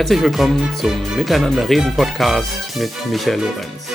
Herzlich willkommen zum Miteinander reden Podcast mit Michael Lorenz.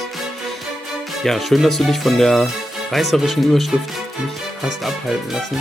Ja, schön, dass du dich von der reißerischen Überschrift nicht hast abhalten lassen,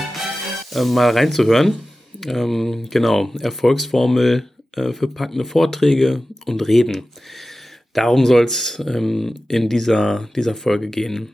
äh, mal reinzuhören. Ähm, genau, Erfolgsformel äh, für packende Vorträge und Reden. Darum soll es ähm, in dieser, dieser Folge gehen.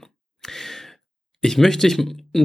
Ich möchte dich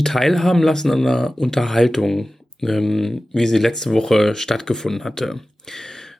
teilhaben lassen an einer Unterhaltung, ähm, wie sie letzte Woche stattgefunden hatte.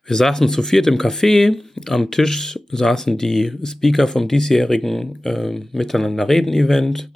Wir saßen zu viert im Café. Am Tisch saßen die Speaker vom diesjährigen äh, Miteinander reden Event.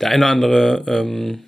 Der eine oder andere, ähm,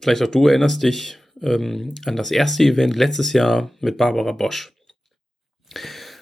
vielleicht auch du erinnerst dich ähm, an das erste Event letztes Jahr mit Barbara Bosch.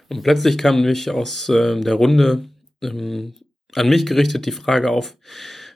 Und plötzlich kam nämlich aus äh, der Runde ähm, an mich gerichtet die Frage auf,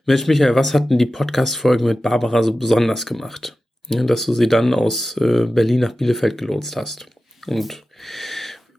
Mensch Michael, was hatten die Podcast-Folgen mit Barbara so besonders gemacht? Ja, dass du sie dann aus äh, Berlin nach Bielefeld gelotst hast. Und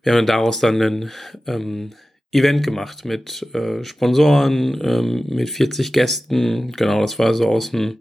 wir haben daraus dann ein ähm, Event gemacht mit äh, Sponsoren, ähm, mit 40 Gästen. Genau, das war so aus dem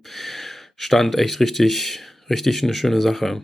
Stand echt richtig, richtig eine schöne Sache.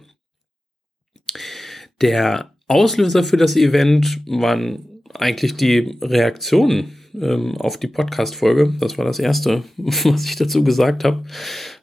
Der Auslöser für das Event waren eigentlich die Reaktionen ähm, auf die Podcast-Folge. Das war das Erste, was ich dazu gesagt habe.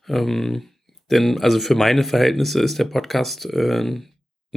Ähm, denn also für meine Verhältnisse ist der Podcast äh,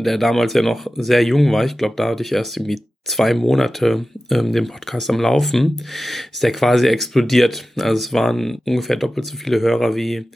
der damals ja noch sehr jung war, ich glaube, da hatte ich erst irgendwie zwei Monate ähm, den Podcast am Laufen, ist der quasi explodiert. Also es waren ungefähr doppelt so viele Hörer wie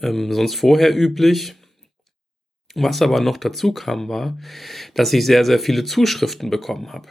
ähm, sonst vorher üblich. Was aber noch dazu kam, war, dass ich sehr, sehr viele Zuschriften bekommen habe.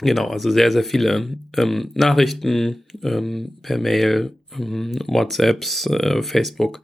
Genau, also sehr, sehr viele ähm, Nachrichten ähm, per Mail, ähm, WhatsApps, äh, Facebook,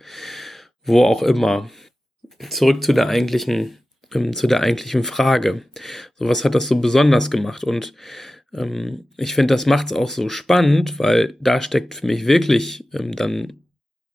wo auch immer. Zurück zu der eigentlichen ähm, zu der eigentlichen Frage. So, was hat das so besonders gemacht? Und ähm, ich finde, das macht es auch so spannend, weil da steckt für mich wirklich ähm, dann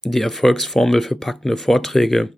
die Erfolgsformel für packende Vorträge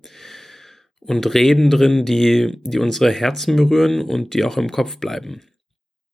und Reden drin, die, die unsere Herzen berühren und die auch im Kopf bleiben.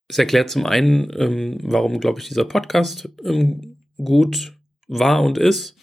Es erklärt zum einen, ähm, warum, glaube ich, dieser Podcast ähm, gut war und ist.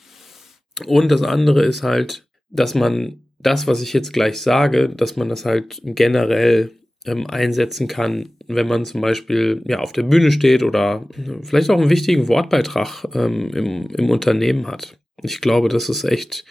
Und das andere ist halt, dass man das, was ich jetzt gleich sage, dass man das halt generell ähm, einsetzen kann, wenn man zum Beispiel ja auf der Bühne steht oder äh, vielleicht auch einen wichtigen Wortbeitrag ähm, im, im Unternehmen hat. Ich glaube, dass es echt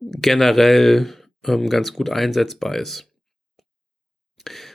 generell ähm, ganz gut einsetzbar ist.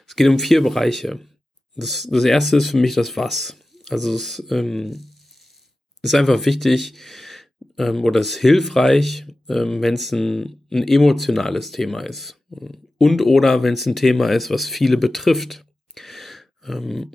Es geht um vier Bereiche. Das, das erste ist für mich das Was. Also es ähm, ist einfach wichtig, ähm, oder es ist hilfreich, ähm, wenn es ein, ein emotionales Thema ist. Und oder wenn es ein Thema ist, was viele betrifft. Ähm,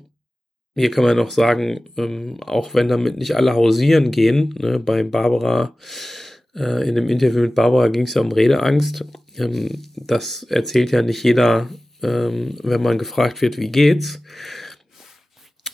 hier kann man noch sagen, ähm, auch wenn damit nicht alle hausieren gehen, ne, bei Barbara, äh, in dem Interview mit Barbara ging es ja um Redeangst. Ähm, das erzählt ja nicht jeder, ähm, wenn man gefragt wird, wie geht's.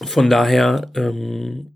Von daher ähm,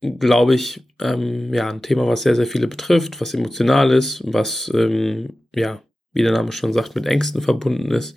glaube ich, ähm, ja, ein Thema, was sehr, sehr viele betrifft, was emotional ist, was, ähm, ja, wie der Name schon sagt, mit Ängsten verbunden ist,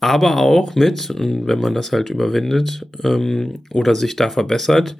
aber auch mit, wenn man das halt überwindet ähm, oder sich da verbessert,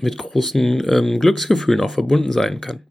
mit großen ähm, Glücksgefühlen auch verbunden sein kann.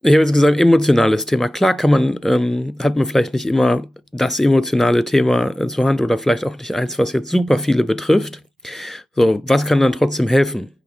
Ich habe jetzt gesagt, emotionales Thema. Klar kann man, ähm, hat man vielleicht nicht immer das emotionale Thema äh, zur Hand oder vielleicht auch nicht eins, was jetzt super viele betrifft. So, was kann dann trotzdem helfen?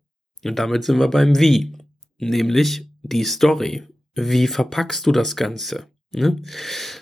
Und damit sind wir beim Wie, nämlich die Story. Wie verpackst du das Ganze? Ne?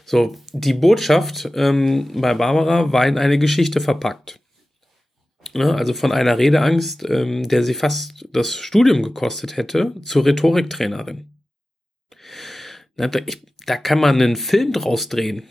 So, die Botschaft ähm, bei Barbara war in eine Geschichte verpackt. Ne? Also von einer Redeangst, ähm, der sie fast das Studium gekostet hätte, zur Rhetoriktrainerin. Ne, da, ich, da kann man einen Film draus drehen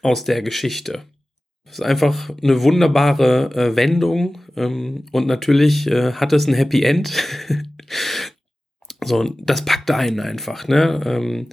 aus der Geschichte. Das ist einfach eine wunderbare äh, Wendung ähm, und natürlich äh, hat es ein Happy End. so, das packt einen einfach. Ne? Ähm,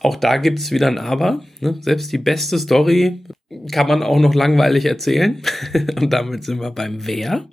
auch da gibt es wieder ein Aber. Ne? Selbst die beste Story kann man auch noch langweilig erzählen. und damit sind wir beim Wer.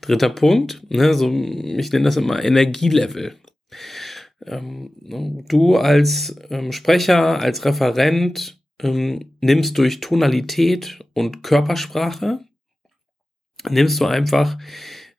Dritter Punkt. Ne? So, ich nenne das immer Energielevel. Ähm, ne? du als ähm, Sprecher, als Referent ähm, nimmst durch Tonalität und Körpersprache, nimmst du einfach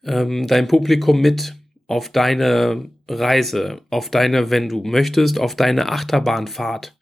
ähm, dein Publikum mit auf deine Reise, auf deine, wenn du möchtest, auf deine Achterbahnfahrt.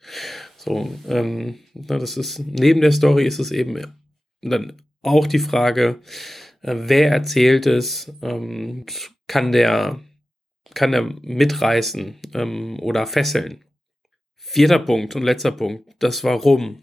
So, ähm, das ist neben der Story ist es eben dann auch die Frage, äh, wer erzählt es, ähm, kann der, kann der mitreißen ähm, oder fesseln. Vierter Punkt und letzter Punkt, das Warum.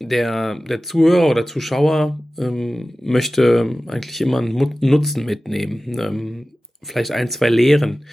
Der, der Zuhörer oder Zuschauer ähm, möchte eigentlich immer einen Nutzen mitnehmen. Ähm, vielleicht ein, zwei Lehren,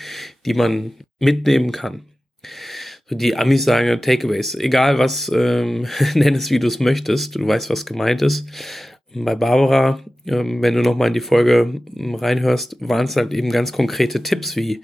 die man mitnehmen kann. Die Amis sagen Takeaways. Egal was, ähm, nenn es wie du es möchtest. Du weißt, was gemeint ist. Bei Barbara, ähm, wenn du nochmal in die Folge ähm, reinhörst, waren es halt eben ganz konkrete Tipps wie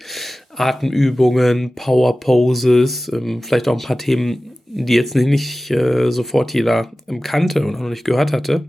Atemübungen, Power Poses, ähm, vielleicht auch ein paar Themen, die jetzt nicht äh, sofort jeder kannte und auch noch nicht gehört hatte.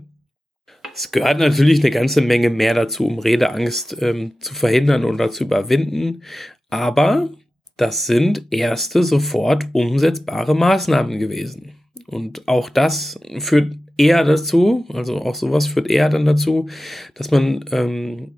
Es gehört natürlich eine ganze Menge mehr dazu, um Redeangst zu verhindern oder zu überwinden. Aber das sind erste sofort umsetzbare Maßnahmen gewesen. Und auch das führt eher dazu, also auch sowas führt eher dann dazu, dass man, ähm,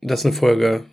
dass eine Folge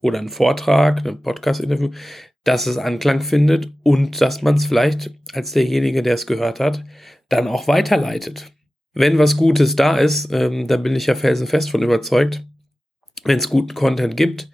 oder ein Vortrag, ein Podcast-Interview, dass es Anklang findet und dass man es vielleicht als derjenige, der es gehört hat, dann auch weiterleitet. Wenn was Gutes da ist, ähm, da bin ich ja felsenfest von überzeugt, wenn es guten Content gibt,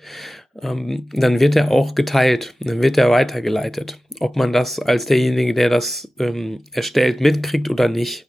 ähm, dann wird er auch geteilt, dann wird er weitergeleitet. Ob man das als derjenige, der das ähm, erstellt, mitkriegt oder nicht.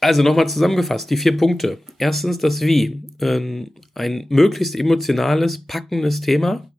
Also nochmal zusammengefasst, die vier Punkte. Erstens das Wie. Ähm, ein möglichst emotionales, packendes Thema.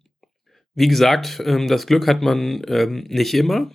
Wie gesagt, ähm, das Glück hat man ähm, nicht immer.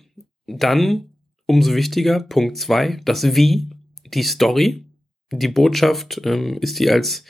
Dann, umso wichtiger, Punkt zwei, das Wie, die Story die Botschaft ähm, ist die als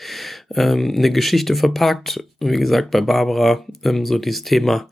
ähm, eine Geschichte verpackt. Wie gesagt, bei Barbara ähm, so dieses Thema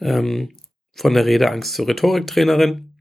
ähm, von der Redeangst zur Rhetoriktrainerin.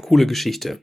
Coole Geschichte.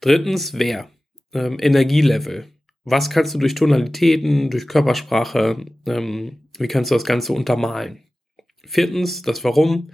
Drittens, wer? Ähm, Energielevel. Was kannst du durch Tonalitäten, durch Körpersprache, ähm, wie kannst du das Ganze untermalen? Viertens, das Warum.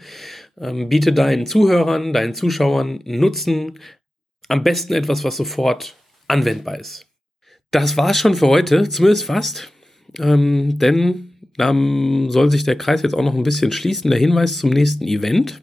biete deinen Zuhörern, deinen Zuschauern Nutzen. Am besten etwas, was sofort anwendbar ist. Das war es schon für heute, zumindest fast. Ähm, denn dann soll sich der Kreis jetzt auch noch ein bisschen schließen. Der Hinweis zum nächsten Event.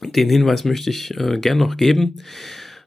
Den Hinweis möchte ich äh, gern noch geben.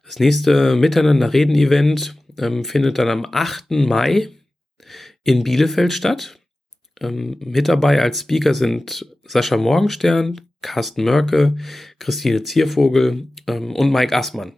Das nächste Miteinander reden Event ähm, findet dann am 8. Mai in Bielefeld statt. Ähm, mit dabei als Speaker sind Sascha Morgenstern, Carsten Mörke, Christine Ziervogel ähm, und Mike Assmann.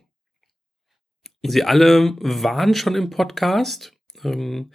Sie alle waren schon im Podcast. Ähm,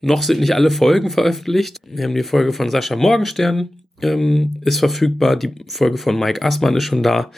noch sind nicht alle Folgen veröffentlicht. Wir haben die Folge von Sascha Morgenstern ähm, ist verfügbar. Die Folge von Mike Assmann ist schon da.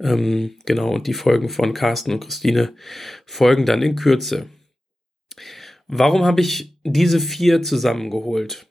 Ähm, genau, und die Folgen von Carsten und Christine folgen dann in Kürze. Warum habe ich diese vier zusammengeholt?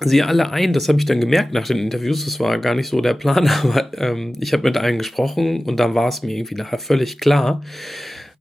Sie alle ein, das habe ich dann gemerkt nach den Interviews, das war gar nicht so der Plan, aber ähm, ich habe mit allen gesprochen und dann war es mir irgendwie nachher völlig klar,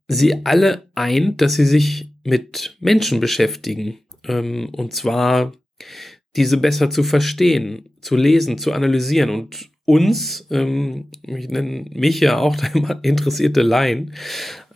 sie alle ein, dass sie sich mit Menschen beschäftigen. Ähm, und zwar diese besser zu verstehen, zu lesen, zu analysieren und uns, ähm, ich nenne mich ja auch interessierte Laien,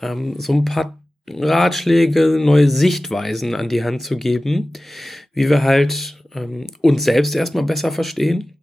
ähm, so ein paar Ratschläge, neue Sichtweisen an die Hand zu geben, wie wir halt ähm, uns selbst erstmal besser verstehen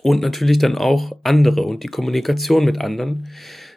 und natürlich dann auch andere und die Kommunikation mit anderen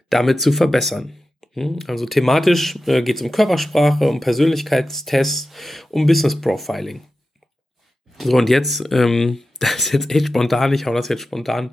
damit zu verbessern. Hm? Also thematisch äh, geht es um Körpersprache, um Persönlichkeitstests, um Business Profiling. So, und jetzt, ähm, das ist jetzt echt spontan, ich hau das jetzt spontan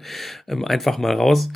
ähm, einfach mal raus.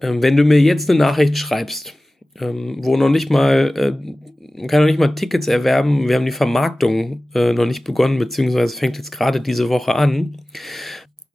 Ähm, wenn du mir jetzt eine Nachricht schreibst, ähm, wo noch nicht mal, äh, kann noch nicht mal Tickets erwerben, wir haben die Vermarktung äh, noch nicht begonnen, beziehungsweise fängt jetzt gerade diese Woche an,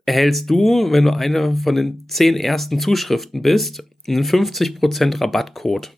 erhältst du, wenn du eine von den zehn ersten Zuschriften bist, einen 50% Rabattcode.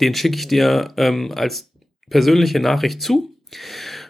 Den schicke ich dir ähm, als persönliche Nachricht zu.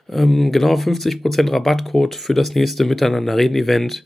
Ähm, genau 50% Rabattcode für das nächste Miteinander reden Event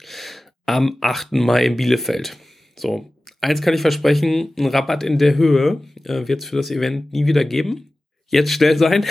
am 8. Mai in Bielefeld. So, eins kann ich versprechen, ein Rabatt in der Höhe äh, wird es für das Event nie wieder geben. Jetzt schnell sein.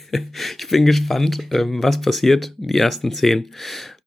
ich bin gespannt, ähm, was passiert. Die ersten 10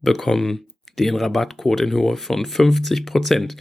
bekommen den Rabattcode in Höhe von 50%.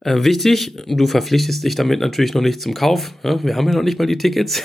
Äh, wichtig, du verpflichtest dich damit natürlich noch nicht zum Kauf. Ja, wir haben ja noch nicht mal die Tickets.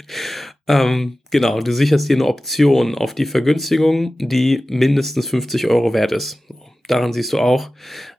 ähm, genau, du sicherst dir eine Option auf die Vergünstigung, die mindestens 50 Euro wert ist. Daran siehst du auch,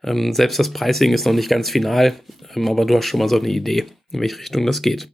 ähm, selbst das Pricing ist noch nicht ganz final, ähm, aber du hast schon mal so eine Idee, in welche Richtung das geht.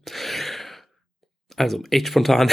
Also echt spontan.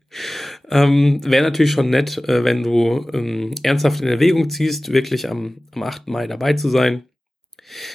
ähm, Wäre natürlich schon nett, äh, wenn du ähm, ernsthaft in Erwägung ziehst, wirklich am, am 8. Mai dabei zu sein.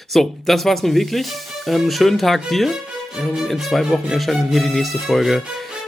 So, das war's nun wirklich. Ähm, schönen Tag dir. Ähm, in zwei Wochen erscheint dann hier die nächste Folge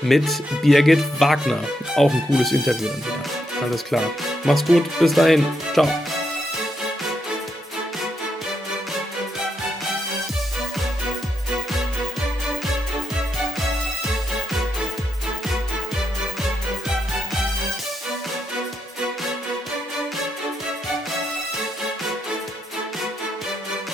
mit Birgit Wagner. Auch ein cooles Interview dann wieder. Alles klar. Mach's gut. Bis dahin. Ciao.